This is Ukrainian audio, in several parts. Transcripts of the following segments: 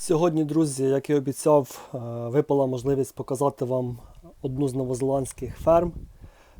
Сьогодні, друзі, як і обіцяв, е, випала можливість показати вам одну з новозеландських ферм.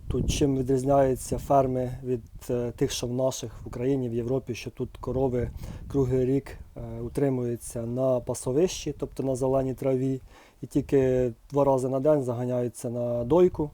Тут чим відрізняються ферми від е, тих, що в наших в Україні, в Європі, що тут корови круглий рік е, утримуються на пасовищі, тобто на зеленій траві, і тільки два рази на день заганяються на дойку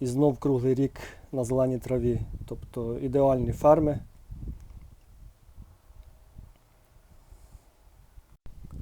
і знов круглий рік на зеленій траві. Тобто ідеальні ферми.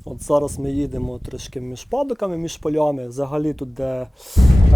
От зараз ми їдемо трішки між падоками, між полями. Взагалі тут, де е,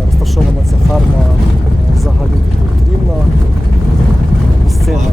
розташована ця ферма, е, взагалі тут рівна місцина.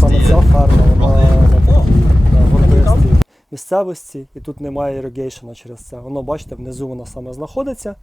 Саме ця ферма, вона на такій е, горбистій місцевості, і тут немає іригейшена через це. Воно, бачите, внизу вона саме знаходиться.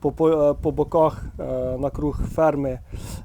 По, по, по боках е, на круг ферми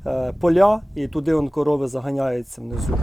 е, поля, і туди он корови заганяються внизу.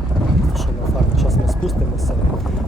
Що на фермі. Зараз ми спустимося,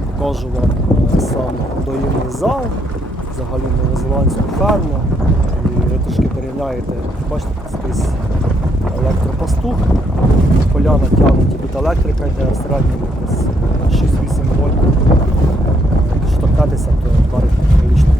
покажу вам е, сам доїмний зал, взагалі новозеландську ферму. І ви трошки порівняєте, бачите, скрізь електропастух, поля натягнуті, тут електрика йде в середньому е, 6-8 вольт. Якщо торкатися, то вдарить прилічно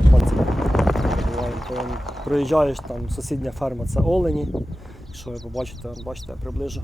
коли Проїжджаєш там сусідня ферма, це олені. Якщо ви побачите, бачите, я приближу.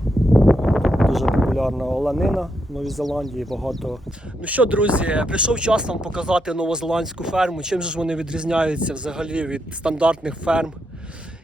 Дуже популярна оленина в Новій Зеландії, багато. Ну що, друзі, прийшов час вам показати новозеландську ферму. Чим же ж вони відрізняються взагалі від стандартних ферм.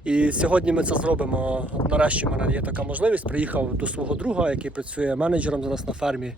І сьогодні ми це зробимо. Нарешті в мене є така можливість. Приїхав до свого друга, який працює менеджером зараз на фермі.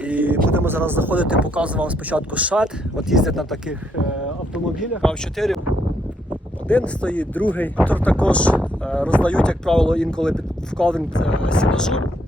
І будемо зараз заходити, показую вам спочатку шат. От їздять на таких е, автомобілях. А в 4 один стоїть, другий. Тут також е, роздають, як правило, інколи під е, сінажу.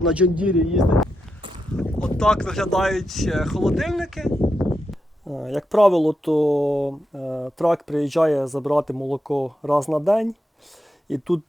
На Джондірі їздять. От виглядають е, холодильники. Е, Як правило, то е, трак приїжджає забрати молоко раз на день. І тут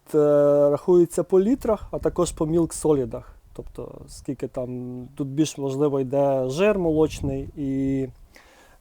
рахується по літрах, а також по мілк-солідах. Тобто, скільки там тут більш можливо йде жир молочний і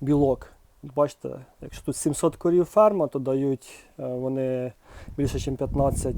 білок. Бачите, якщо тут 700 корів ферма, то дають вони більше, ніж 15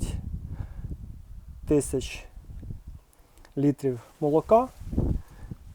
тисяч літрів молока.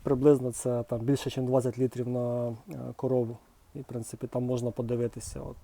Приблизно це там більше, ніж 20 літрів на е, корову. І, в принципі, там можна подивитися, от,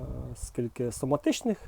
е, скільки соматичних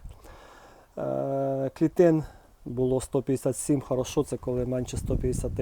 е, клітин було 157, хорошо, це коли менше 150,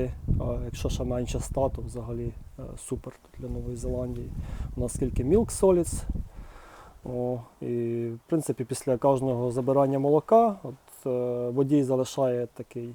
а якщо ще менше 100, то взагалі супер для Нової Зеландії. У нас скільки Milk Solids. І, в принципі, після кожного забирання молока от, водій залишає такий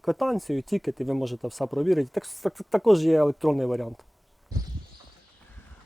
квитанцію, тікет, і ви можете все провірити. Так, так, також є електронний варіант.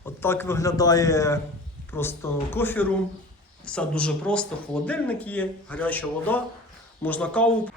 От так виглядає просто кофі-рум. Все дуже просто, холодильник є, гаряча вода, можна каву.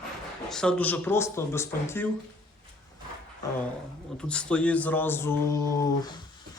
Все дуже просто, без понтів. Тут стоїть зразу.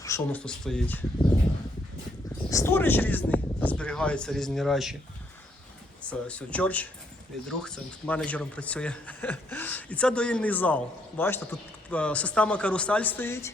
Що у нас тут стоїть? Сторич різний, де зберігаються різні речі. Це ось Джордж, мій друг, це менеджером працює. І це доїльний зал. Бачите, тут е, система карусель стоїть.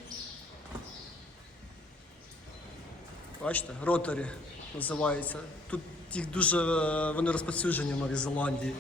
Бачите, роторі називається. Тут їх дуже е, вони розповсюджені в Новій Зеландії.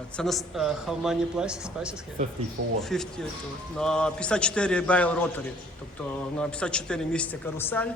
Е, Це на how many places? places here? 54. 50 на 54 бейл роторі, тобто на 54 місця карусель.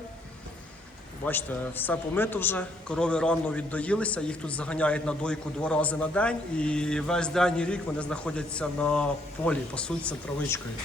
Бачите, все помито вже, корови рано віддоїлися, їх тут заганяють на дойку два рази на день, і весь день і рік вони знаходяться на полі, пасуться травичкою.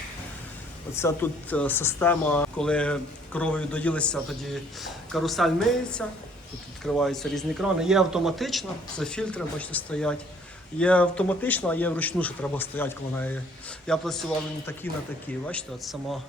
Оце тут е, система, коли корови віддоїлися, тоді карусель миється, тут відкриваються різні крани. Є автоматична, це фільтри, бачите, стоять. Є автоматична, а є вручну, що треба стояти коло неї. Я працював на такі, на такі. Бачите, от сама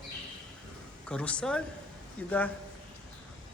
карусель іде.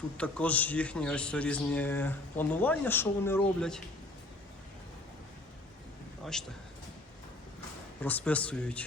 Тут також їхні ось різні планування, що вони роблять. Бачите? Розписують.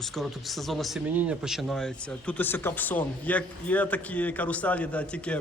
Скоро тут сезон осінення починається. Тут ось капсон. Є, є такі каруселі, де тільки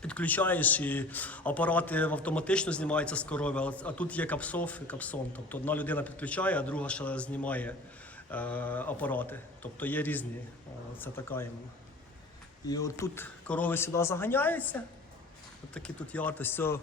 підключаєш і апарати автоматично знімаються з корови, а- тут є капсов і капсон. Тобто одна людина підключає, а друга ще знімає е, апарати. Тобто є різні. Е, це така йому. І от тут корови сюди заганяються. От такі тут ярд, ось все.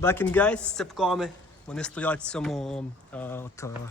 Gates з цепками. Вони стоять в цьому е, от, е,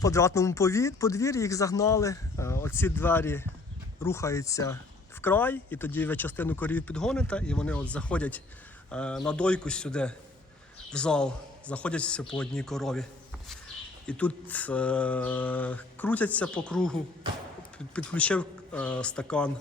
квадратному подвір'ї, їх загнали. Е, оці двері рухається вкрай, і тоді ви частину корів підгоните, і вони от заходять е, на дойку сюди, в зал, заходять всі по одній корові. І тут е, крутяться по кругу, підключив е, стакан,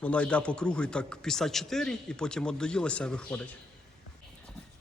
вона йде по кругу і так 54, і потім от доїлася і виходить.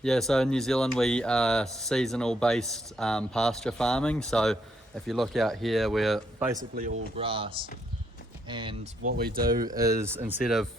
Yeah, so in New Zealand we are seasonal based um, pasture farming. So if you look out here, we're basically all grass. And what we do is instead of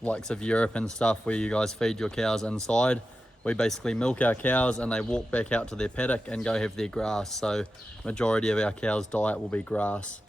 likes of Europe and stuff where you guys feed your cows inside, we basically milk our cows and they walk back out to their paddock and go have their grass. So majority of our cows' diet will be grass.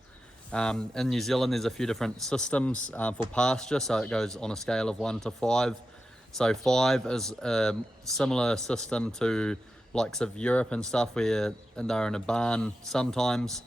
Um, in New Zealand, there's a few different systems um, for pasture, so it goes on a scale of one to five. So five is a similar system to likes of Europe and stuff, where they're in a barn sometimes,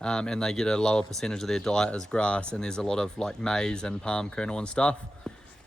um, and they get a lower percentage of their diet as grass, and there's a lot of like maize and palm kernel and stuff.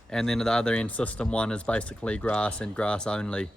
And then the other end, system one is basically grass and grass only.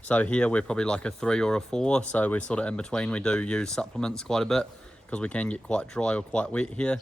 So here we're probably like a three or a four, so we're sort of in between. We do use supplements quite a bit because we can get quite dry or quite wet here.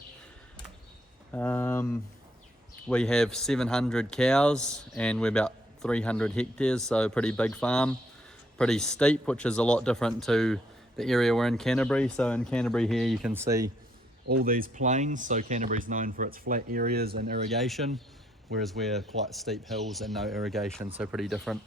Um, we have 700 cows and we're about 300 hectares, so pretty big farm. Pretty steep, which is a lot different to the area we're in Canterbury. So in Canterbury here you can see all these plains. So Canterbury's known for its flat areas and irrigation, whereas we're quite steep hills and no irrigation, so pretty different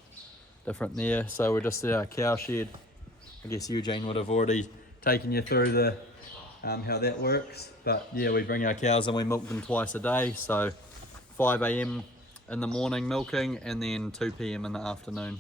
different there. So we're just at our cow shed. I guess Eugene would have already taken you through the um, how that works. But yeah, we bring our cows and we milk them twice a day. So 5 a.m. in the morning milking and then 2 p.m. in the afternoon.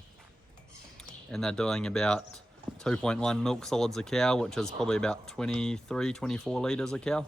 And they're doing about 2.1 milk solids a cow, which is probably about 23, 24 litres a cow.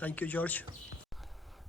Thank you, George.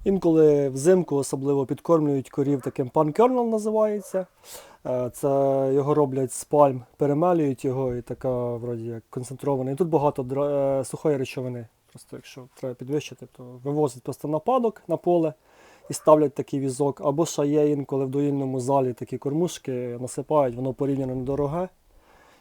Інколи взимку особливо підкормлюють корів таким панкернел називається. Е, Це його роблять з пальм, перемелюють його і така вроді як концентрована. І тут багато дра- е, сухої речовини. Просто якщо треба підвищити, то вивозять просто нападок на поле і ставлять такий візок. Або ще є інколи в доїльному залі такі кормушки насипають, воно порівняно недороге.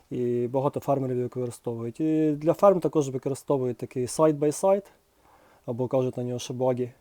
І багато фермерів використовують. І для ферм також використовують такий сайд-бай-сайд, або кажуть на нього шибагі.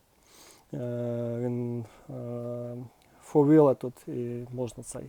Е, Він фовіле тут і можна цей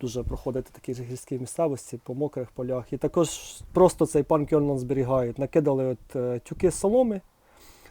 дуже проходити такі ж гірські місцевості по мокрих полях. І також просто цей пан Кьольнан зберігають. Накидали от, е, тюки соломи,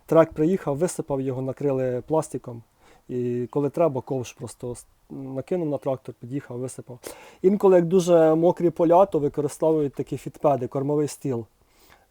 трак приїхав, висипав його, накрили пластиком. І коли треба, ковш просто накинув на трактор, під'їхав, висипав. Інколи, як дуже мокрі поля, то використовують такі фітпеди, кормовий стіл.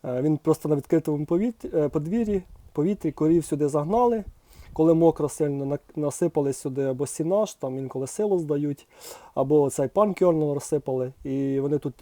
Е, Він просто на відкритому повітрі, е, подвір'ї, повітрі, корів сюди загнали. Коли мокро сильно насипали сюди або сінаж, там інколи силу здають, або цей пан розсипали. І вони тут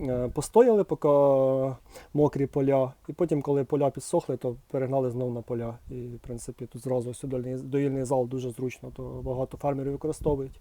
е, постояли, поки мокрі поля. І потім, коли поля підсохли, то перегнали знову на поля. І, в принципі, тут зразу доїльний, зал дуже зручно, то багато фермерів використовують.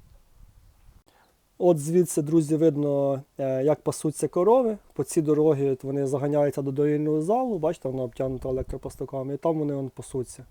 От звідси, друзі, видно, е, як пасуться корови. По цій дорогі вони заганяються до доїльного залу, бачите, воно обтягнуто електропостаками, і там вони вон, пасуться.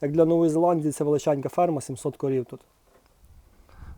Як для Нової Зеландії, це величенька ферма, 700 корів тут.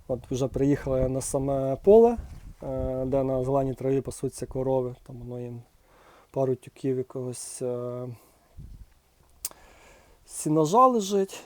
От вже приїхали на саме поле, е, де на зеленій траві пасуться корови. Там воно їм пару тюків якогось е, сіножа лежить.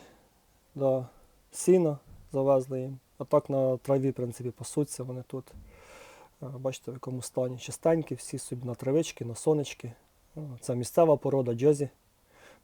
Да, сіна завезли їм. А так на траві, в принципі, пасуться вони тут. Е, Бачите, в якому стані. Чистенькі, всі собі на травички, на сонечки. Це місцева порода джезі.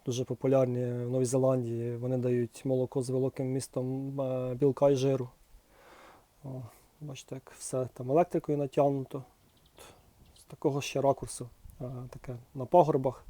Дуже популярні в Новій Зеландії. Вони дають молоко з великим містом е, білка і жиру. О, бачите, як все там електрикою натягнуто. З такого ще ракурсу. е, Таке на пагорбах.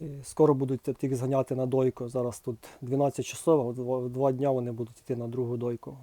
І скоро будуть тільки зганяти на дойку. Зараз тут 12 часов, а два, дня вони будуть йти на другу дойку.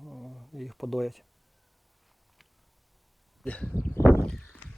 е, і Їх подоять.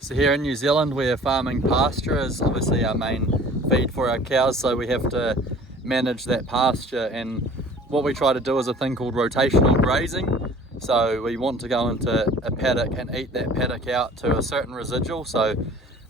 So here in New Zealand, we're farming pasture is obviously our main feed for our cows. So we have to manage that pasture, and what we try to do is a thing called rotational grazing. So we want to go into a paddock and eat that paddock out to a certain residual. So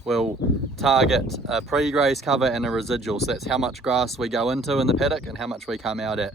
we'll target a pre-graze cover and a residual. So that's how much grass we go into in the paddock and how much we come out at.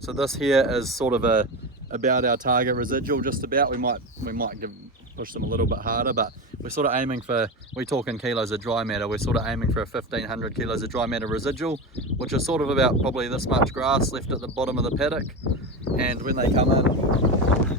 So this here is sort of a about our target residual, just about. We might we might give push them a little bit harder, but we're sort of aiming for, we talk in kilos of dry matter, we're sort of aiming for a 1500 kilos of dry matter residual, which is sort of about probably this much grass left at the bottom of the paddock. And when they come in,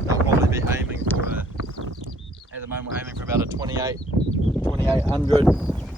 they'll probably be aiming for a, at the moment we're aiming for about a 28, 2800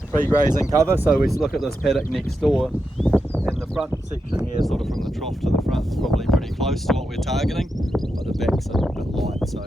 pre-grazing cover. So we look at this paddock next door and the front section here, sort of from the trough to the front, is probably pretty close to what we're targeting, but the back's a bit light. So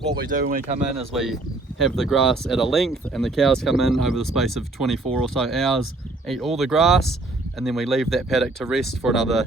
what we do when we come in is we have the grass at a length, and the cows come in over the space of 24 or so hours, eat all the grass, and then we leave that paddock to rest for another.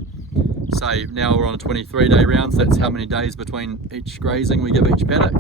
Say now we're on a 23 day round, so that's how many days between each grazing we give each paddock.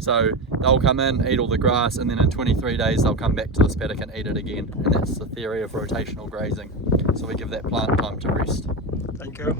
So they'll come in, eat all the grass, and then in 23 days they'll come back to this paddock and eat it again. And that's the theory of rotational grazing. So we give that plant time to rest. Thank you.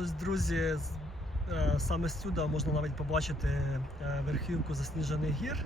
Ось, друзі, з- е, саме сюди можна навіть побачити е, верхівку засніжених гір.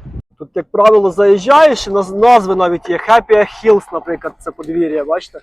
Тут, як правило, заїжджаєш, і назви навіть є Happy Hills, наприклад, це подвір'я, бачите?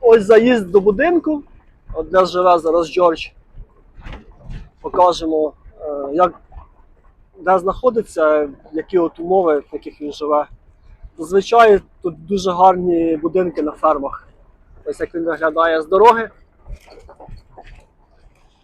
Ось заїзд до будинку, от де живе зараз Джордж. Покажемо, е, як, де знаходиться, які от умови, в яких він живе. Зазвичай тут дуже гарні будинки на фермах. Ось як він виглядає з дороги.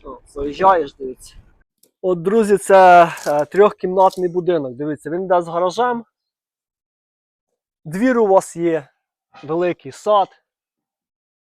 О, заїжджаєш, дивіться. От, друзі, це е, трьохкімнатний будинок. Дивіться, він йде з гаражем. Двір у вас є, великий сад.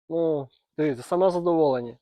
Ну, дивіться, саме задоволені.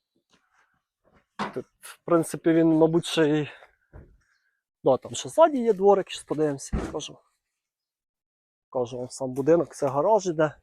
Тут, в принципі, він, мабуть, ще й. Да, там ще ззаді є дворик, щось подивимося, покажу. Покажу вам сам будинок, це гараж іде.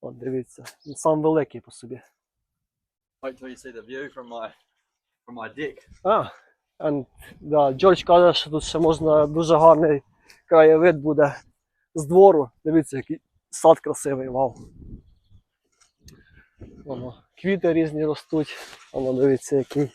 От дивіться, він сам великий по собі. Wait till you see the view from my from my deck. А, да, Джордж каже, що тут ще можна дуже гарний краєвид буде з двору. Дивіться, який сад красивий, вау. Воно, квіти різні ростуть. Воно, дивіться, який.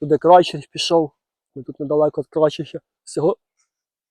Туди крайчер пішов. Ми тут недалеко від крайчеря. Всього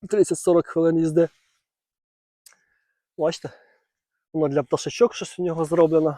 30-40 хвилин їзди. Бачите? Воно для пташечок щось у нього зроблено.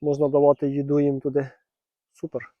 Можна давати їду їм туди. Супер.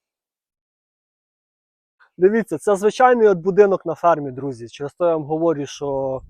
Дивіться, це звичайний от будинок на фермі, друзі. Через то я вам говорю, що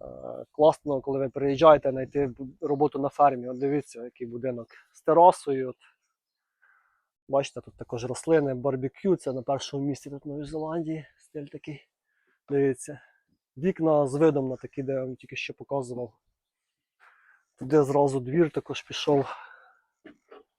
е, класно, коли ви приїжджаєте знайти роботу на фермі. От дивіться, який будинок з терасою. От. Бачите, тут також рослини, барбекю, це на першому місці тут в Новій Зеландії. Стиль такий. Дивіться. Вікна з видом на такі, де я вам тільки що показував. Туди зразу двір також пішов.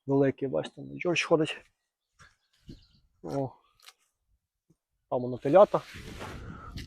Великий, бачите, Джордж ходить. О. Там воно телята.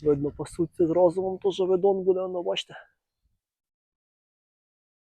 Видно, пасуться зразу вам теж видон буде, воно бачите.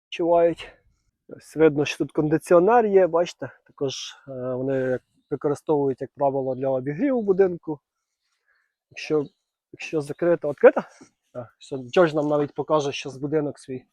Чувають. Ось видно, що тут кондиціонер є, бачите. Також е, вони використовують, як правило, для обігріву будинку. Якщо, якщо закрито, відкрито? Джордж нам навіть покаже, що з будинок свій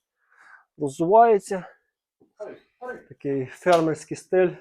роззувається. Такий фермерський стиль.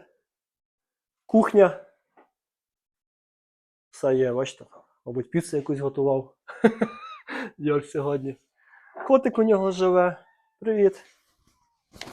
Кухня. Все є, бачите, мабуть, піцу якусь готував. Йор сьогодні. Котик у нього живе. Привіт.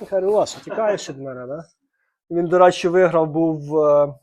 Харилаш, тікаєш від мене, да? Він, до речі, виграв, був е,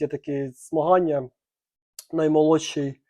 е, таке змагання. Наймолодший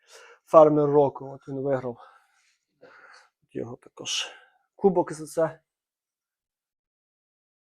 фермер року. От він виграв. Його також кубок за це.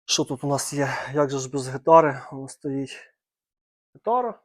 Що тут у нас є? Як же ж без гітари? Воно стоїть. Гітара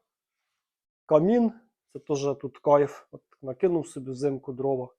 камін. Це теж тут кайф. От накинув собі взимку дрова.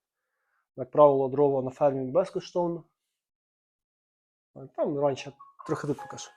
Як правило, дрова на фермі безкоштовно. Там раніше трохи тут покажу.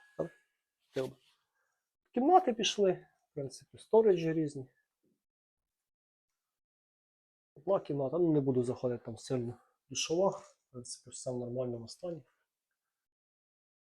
Кімнати пішли, в принципі, сториджі різні. Одна кімната, ну не буду заходити там сильно душова. В принципі, все в нормальному стані.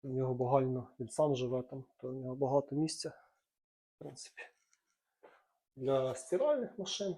У нього багально, він сам живе там, то у нього багато місця, в принципі для стиральних машин.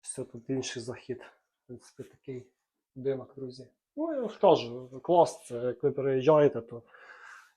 Все тут інший захід. В принципі, такий будинок, друзі. Ну, я ж кажу, клас, це як ви переїжджаєте, то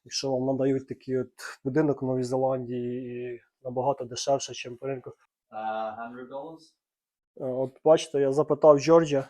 якщо вам надають такий от будинок в Новій Зеландії і набагато дешевше, ніж по ринку. Uh, $100. Е, От бачите, я запитав Джорджа,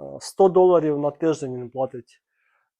е, 100 доларів на тиждень він платить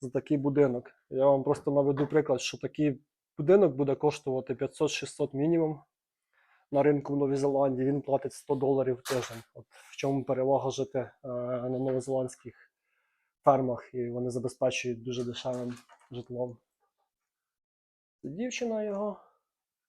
за такий будинок. Я вам просто наведу приклад, що такий будинок буде коштувати 500-600 мінімум. На ринку в Новій Зеландії, він платить 100 доларів в тиждень. От в чому перевага жити е, на новозеландських фермах, і вони забезпечують дуже дешевим житлом. Дівчина його,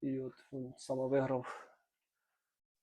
і от він саме виграв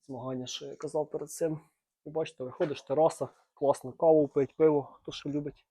змагання, що я казав перед цим. І бачите, виходиш, тераса, класно каву пить, пиво, хто що любить.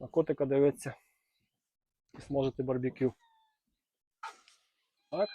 На котика дивиться і смажити барбекю. Так,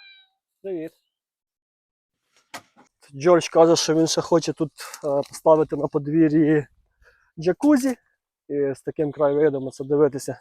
привіт. Джордж каже, що він ще хоче тут е, поставити на подвір'ї джакузі і з таким краєвидом це дивитися.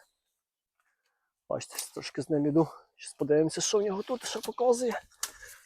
Бачите, трошки з ним іду. Зараз подивимося, що в нього тут ще показує.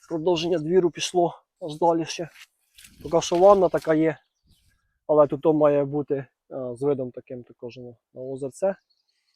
Продовження двіру пішло аж далі ще. Поки що ванна така є, але тут має бути е, з видом таким також на, на озерце.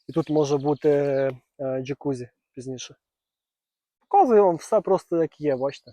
І тут може бути е, джакузі пізніше. Показую вам все просто як є, бачите.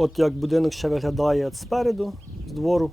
От як будинок ще виглядає спереду, з двору.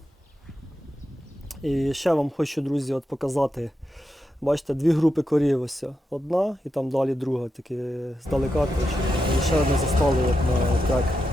І ще вам хочу, друзі, от показати. Бачите, дві групи корів ось. Одна і там далі друга, такі здалека. І ще одне застали от на трек.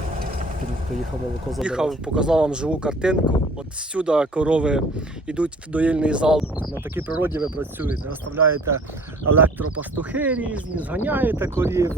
Він поїхав молоко забирати. Їхав, показав вам живу картинку. От сюди корови йдуть в доїльний зал. На такій природі ви працюєте. Оставляєте електропастухи різні, зганяєте корів.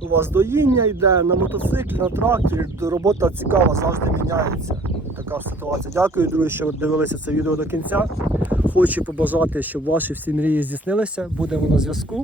У вас доїння йде на мотоциклі, на тракторі. Робота цікава, завжди міняється. Така ситуація. Дякую, друзі, що ви дивилися це відео до кінця. Хочу побажати, щоб ваші всі мрії здійснилися. Будемо на зв'язку.